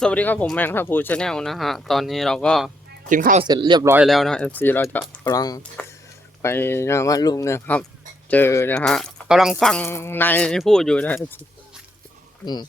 สวัสดีครับผมแมงทัพูชาแนลนะฮะ ตอนนี้เราก็กินข้าวเสร็จเรียบร้อยแล้วนะ FC เราจะกำลังไปนะวัดลุงนะครับ เจอนะฮะกำลังฟังนายพูดอยู่นะอืม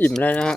อิ่มแล้วนะฮะ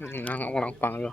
นะครับกำลังฟังอยู่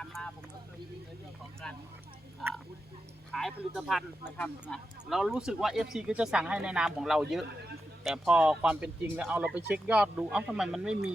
านมาผมก็เคยมีในเรื่องของการขายผลิตภัณฑ์นะครับนะเรารู้สึกว่า FC ก็จะสั่งให้ในนามของเราเยอะ แต่พอความเป็นจริงแล้วเอาเราไปเช็คยอดดูเอ้าทำไมมันไม่มี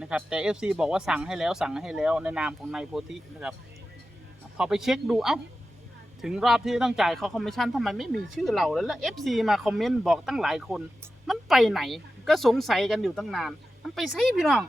นะครับ แต่ FC บอกว่าสั่งให้แล้วสั่งให้แล้วในนามของนายโพธินะครับ พอไปเช็คดูเอ้า ถึงรอบที่ต้องจ่ายเขาคอมมิชชั่นทำไมไม่มีชื่อเราแล้วแล้ว FC มาคอมเมนต์บอกตั้งหลายคน มันไปไหนก็สงสัยกันอยู่ตั้งนาน มันไปใช่พี่น้อง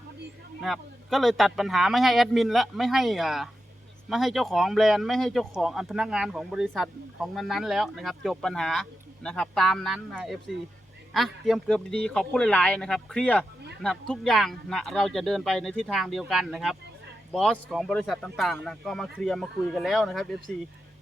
นะครับก็เลยตัดปัญหาไม่ให้แอดมินและไม่ให้อ่าไม่ให้เจ้าของแบรนด์ไม่ให้เจ้าของอันพนักงานของบริษัทของนั้น ๆ แล้วนะครับ จบปัญหานะครับตามนั้นนะ FC อะเตรียมเกือบดีๆขอบคุณหลายๆนะครับ เคลียร์นะครับทุกอย่างนะเราจะเดินไปในทิศทางเดียวกันนะครับบอสของบริษัทต่างๆนะก็มาเคลียร์มาคุยกันแล้วนะครับ FC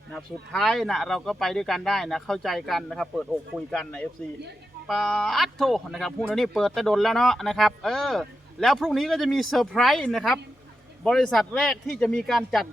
นะครับสุดท้ายนะเราก็ไปด้วยกันได้นะเข้าใจกันนะครับ เปิดอกคุยกันนะ FC ปาอัดโทนะครับพรุ่งนี้เปิดตะดนแล้วเนาะนะครับ เออ แล้วพรุ่งนี้ก็จะมีเซอร์ไพรส์นะครับ บริษัทแรกที่จะมีการจัด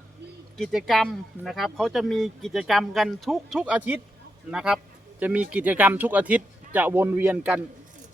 กิจกรรมนะครับเขาจะมีกิจกรรมกันทุกทุกอาทิตย์นะครับ จะมีกิจกรรมทุกอาทิตย์จะวนเวียนกัน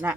นะ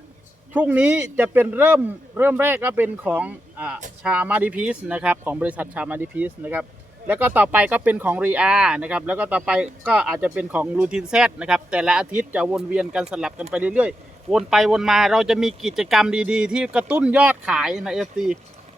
พรุ่งนี้จะเป็นเริ่มเริ่มแรกก็เป็นของอชามาดิพีสนะครับของบริษัทชามาดิพีสนะครับ แล้วก็ต่อไปก็เป็นของรีอานะครับแล้วก็ต่อไปก็อาจจะเป็นของลูทินเซดนะครับแต่ละอาทิตย์จะวนเวียนกันสลับกันไปเรื่อยๆ วนไปวนมาเราจะมีกิจกรรมดีๆ ที่กระตุ้นยอดขายใน FC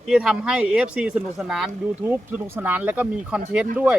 ที่ทำให้ FC สนุกสนาน YouTube สนุกสนาน แล้วก็มีคอนเทนต์ด้วย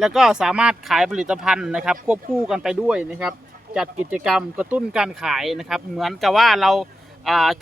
แล้วก็สามารถขายผลิตภัณฑ์นะครับ ควบคู่กันไปด้วยนะครับ จัดกิจกรรมกระตุ้นการขายนะครับ เหมือนกับว่าเรา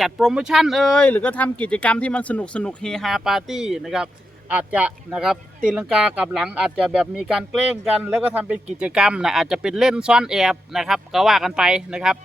จัดโปรโมชั่นเอ่ยหรือก็ทำกิจกรรมที่มันสนุกสนุกเฮฮาปาร์ตี้นะครับ อาจจะนะครับตีลังกากับหลังอาจจะแบบมีการแกล้งกัน แล้วก็ทำเป็นกิจกรรมนะอาจจะเป็นเล่นซ่อนแอบนะครับ ก็ว่ากันไปนะครับ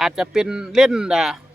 อาจจะเป็นเล่น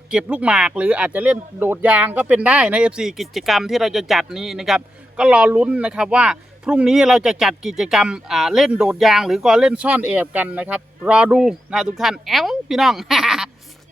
เก็บลูกหมาก หรืออาจจะเล่นโดดยางก็เป็นได้ใน FC กิจกรรมที่เราจะจัดนี้นะครับก็รอลุ้นนะครับว่าพรุ่งนี้เราจะจัดกิจกรรมเล่นโดดยาง หรือก็เล่นซ่อนแอบกันนะครับรอดูนะทุกท่านแอลพี่น้อง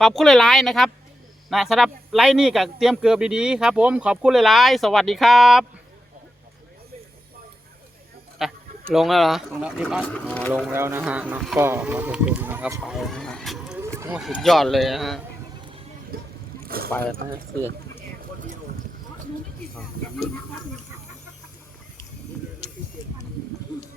ขอบคุณหลายๆนะครับนะสำหรับไลน์นี่กับเตรียมเกือบดีๆครับผมขอบคุณหลายๆสวัสดีครับ ลงแล้วเหรอตรงนั้นนี่ก่อนอ๋อลงแล้วนะฮะเนาะก็มาประชุมนะครับไปนะฮะโอ้สุดยอดเลยนะฮะไปนะเสีย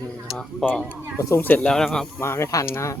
นี่นะครับก็ประชุมเสร็จแล้วนะครับ มาไม่ทันนะฮะ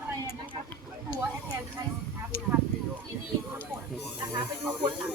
อะไรนะคะตัวแอดแอนใช้สินค้าผลิตภัณฑ์ที่ดีทั้งหมดนะคะไปดูคนหลัง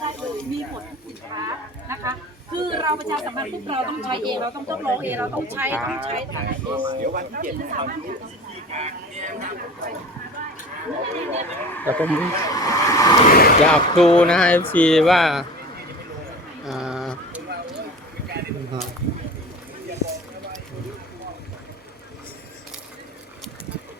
ได้เลยมีหมดทุกสินค้า นะคะ คือเราประชาสัมพันธ์ปุ๊บเราต้องใช้เอง เราต้องทดลองเอง เราต้องใช้ ต้องใช้ต้องใช้เองเดี๋ยววันที่เจ็ดสามารถแต่ผมอยากดูนะฮะ FC ว่าอ่านะครับ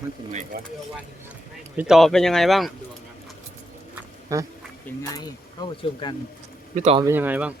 มันถึงไหนวะพี่ต่อเป็นยังไงบ้าง เป็นไงเข้าประชุมกันพี่ต่อเป็นยังไงบ้าง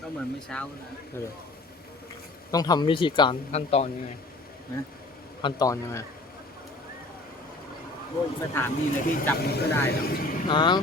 ก็เหมือนเมื่อเช้าเออต้องทำวิธีการขั้นตอนยังไงนะ ขั้นตอนยังไงสถานที่เลยพี่จำมันก็ได้แล้วอ้าว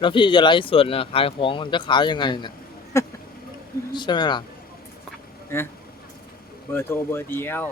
แล้วพี่จะไลฟ์สดนะขายของมันจะขายยังไงเนี่ยใช่ไหมล่ะเบอร์โทรเบอร์เดียว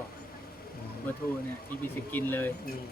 เบอร์โทรเนี่ยพี่พีสกินเลยอืม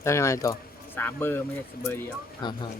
แล้วยังไงต่อ สามเบอร์ไม่ใช่เบอร์เดียวอ่าฮะ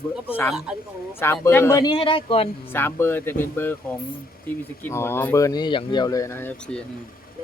เบอร์สามสามเบอร์จำเบอร์นี้ให้ได้ก่อน สามเบอร์แต่เป็นเบอร์ของพี่พีสกินอ๋หอมดเลยเบอร์นี้อย่างเดียวเลยนะ FC ม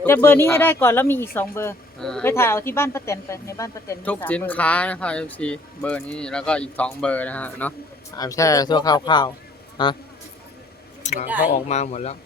จะเบอร์นี้ให้ได้ก่อนแล้วมีอีกสองเบอร์ อ่าไปถ่ายเอาที่บ้านป้าแตนไปในบ้านป้าแตนมีทุกสมสินเบอร์ค้านะครับ FC เบอร์นี้แล้วก็อีกสองเบอร์นะฮะเนาะอ่าแช่ทั่วคร่าวๆฮะอ่าเขาออกมาหมดแล้ว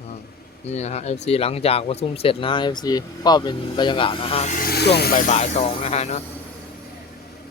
อ่า นี่นะฮะ FC หลังจากประชุมเสร็จนะ FC ก็เป็นบรรยากาศนะฮะ ช่วงบ่ายๆสองนะฮะเนาะ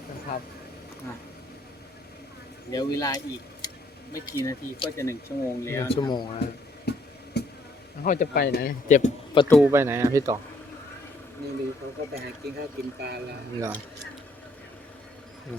นะครับเดี๋ยวเวลาอีก ไม่กี่นาทีก็จะหนึ่งชั่วโมงหแล้นึ่วงชั่วโมงแล้วแล้วเขาจะไปไหน เจ็บประตูไปไหนอะพี่ต่อนี่ดูเขาก็ไปหากินข้าวกินปลาแล้ว เหรอ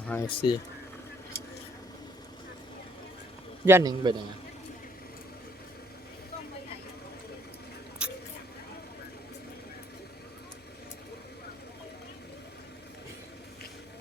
ไฮซีย่านหนิงไปไหนอะ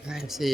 ไฮซี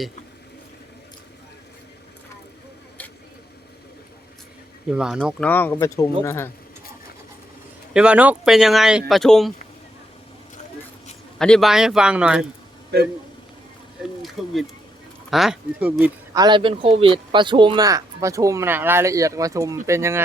พี่บ่าวนกเนาะก็ประชุมนะฮะพี่บ่าวนกเป็นยังไงประชุม อธิบายให้ฟังหน่อย เป็นเป็นโควิดฮะเป็นโควิด อะไรเป็นโควิด ประชุมอะประชุมน่ะ รายละเอียดประชุมเป็นยังไง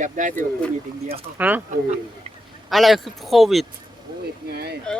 จับได้แต่ว่าโควิดอย่างเดียวฮะอะไรคือโควิด โควิดไง เอ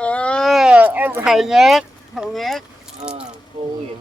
อเอาไข่แงกไข่แงก อ่าโควิด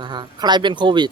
นะฮะใครเป็นโควิด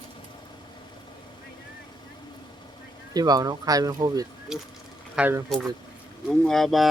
พี่บอกเนอะใครเป็นโควิด ใครเป็นโควิด น้องอาบา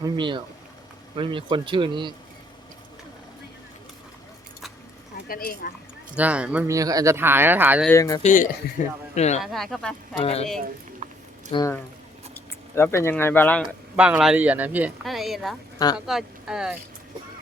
ไม่มีหรอกไม่มีคนชื่อนี้ถ่ายกันเองอะใช่ไม่มีใครจะถ่ายก็ถ่ายตัวเองนะพี่เนี่ยถ่ายเข้าไปถ่ายกันเองอ่า แล้วเป็นยังไงบ้างบ้างรายละเอียดนะพี่นั่นเองแล้วฮะเขาก็เอ่อ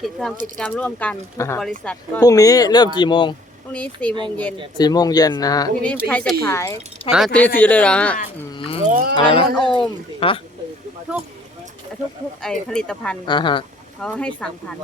กิจกรรมกิจกรรมร่วมกันทุกอ่าฮะ บริษัทก็พรุ่งนี้เริ่มกี่โมงพรุ่งนี้สี่โมงเย็นสี่โมงเย็นนะฮะทีนี้ใครจะขายใครฮะจะตีขายสี่เลยเหรอฮะอืมอะไรร้านนะมนโอมฮะทุกทุกทุกไอผลิตภัณฑ์อ่าฮะเขาให้สั่งผ่าน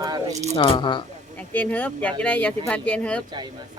อ่าฮะอย่างเจนเฮิร์บอยากจะได้ยาสีฟันเจนเฮิร์บ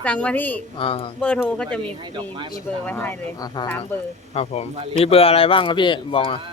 สั่งมาที่อ่า เบอร์โทรเขาจะมีมีมีเบอร์ไว้ให้เลยอ่าฮะ สามเบอร์ ครับผม มีเบอร์อะไรบ้างครับพี่บอกมาอ่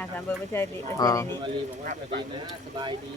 าสามเบอร์ไม่ใช่ดิไม่ใช่ในนี้วารีบอกว่าสบายนะสบายดี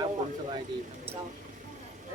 ครับผมสบายดี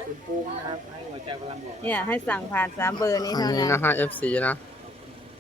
คุณปุ้มนะครับให้หัวใจพลังบวกเนี่ยให้สั่งผ่านสามเบอร์นี้อันเท่านี้นั้นนะฮะ FC นะ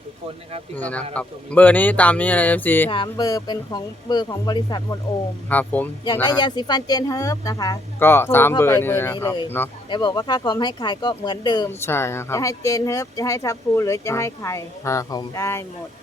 ทุกคนนะครับที่นี่เข้ามานะครับชมเบอร์นี้ตามนี้เลย FC สามเบอร์เป็นของเบอร์ของบริษัทมนโอม ครับผมอยากได้นะยาฮะสีฟันเจนเฮิร์บนะคะ ก็โทรสามเบอร์เข้าไปนี้เบอร์นี้นะครับเลยเนาะแล้วบอกว่าค่าคอมให้ใครก็เหมือนเดิม ใช่นะครับจะให้เจนเฮิร์บจะให้ทับพูหรือจะให้ใคร ครับผมได้หมดนะ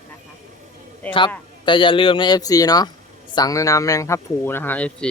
คะ แต่ครับ ว่าแต่อย่าลืมใน FC เนาะสั่งในนามแมงทับพลูนะฮะ FC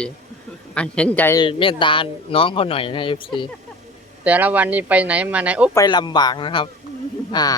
อันเห็นใจเมตตาน้องเขาหน่อยนะ FC แต่ละวันนี้ไปไหนมาไหนโอ้ไปลำบากนะครับ อ่า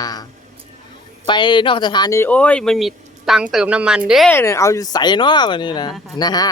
ไปนอกสถานีโอ้ยไม่มีตังค์เติมน้ำมันเด้เนี่ยเอาอยู่ใส่เนาะวันนี้นะ นะฮะ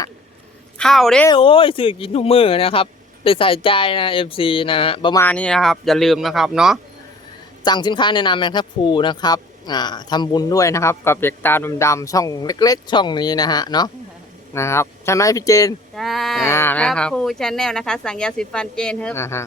ข้าวเด้โอ้ยซื้อกินทุกมื้อนะครับ ไปใส่ใจนะ FC นะฮะประมาณนี้นะครับ อย่าลืมนะครับเนาะสั่งสินค้าในนามแมงทับพลูนะครับ อ่าทำบุญด้วยนะครับ กับเด็กตาดำๆช่องเล็ก ๆ ช่องนี้นะฮะเนาะนะครับใช่ไหมพี่เจนใช่อ่านะครัทับบพูชาแนลนะคะ สั่งยาสีฟันเจนเฮิร์บนะฮะ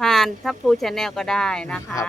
ผ่านทับพูชาแนลก็ได้นะคะ ครับ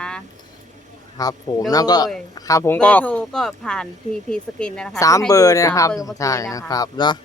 ครับผมโดยแล้วก็ครับผมเบก็อร์โทรก็ผ่านพีพีสกินนะคะสามที่ให้เบอร์ดูเนี่ยนะครับสามเอเมื่อใช่กี้นะครับเนาะ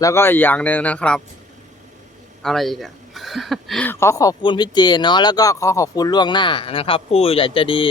แล้วก็อีกอย่างหนึ่งนะครับ อะไรอีกอะขอขอบคุณพี่เจนเนาะแล้วก็ขอขอบคุณล่วงหน้านะครับ ผู้ใหญ่ใจะดี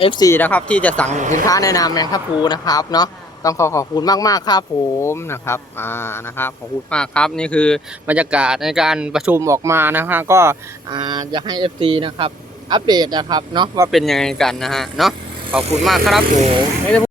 เอฟซีนะครับที่จะสั่งสินค้าแนะนำแมงคาพูนะครับเนาะต้องขอขอบคุณมากมากครับผมนะครับอ่านะครับขอบคุณมากครับนี่คือบรรยากาศในการประชุมออกมานะฮะก็อ่าอยากให้ FC นะครับอัปเดตนะครับเนาะว่าเป็นยังไงกันนะฮะเนาะขอบคุณมากครับผม